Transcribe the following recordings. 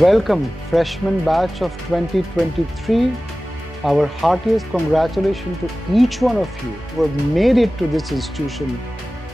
welcome freshman batch of 2023. Our heartiest congratulations to each one of you who have made it to this institution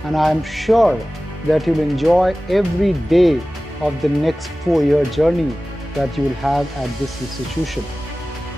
and I am sure that you'll enjoy every day of the next four-year journey that you will have at this institution.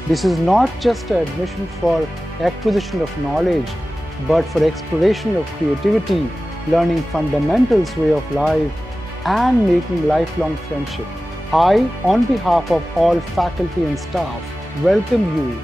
This is not just an admission for acquisition of knowledge, but for exploration of creativity, learning fundamentals way of life, and making lifelong friendship. I, on behalf of all faculty and staff, welcome you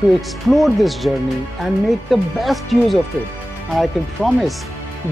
to explore this journey and make the best use of it. And I can promise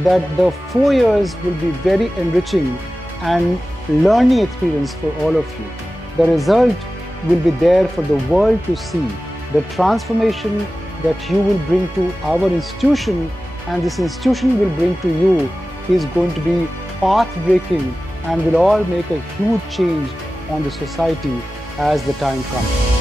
that the four years will be very enriching and learning experience for all of you. The result will be there for the world to see. The transformation that you will bring to our institution and this institution will bring to you is going to be path breaking and will all make a huge change on the society as the time comes.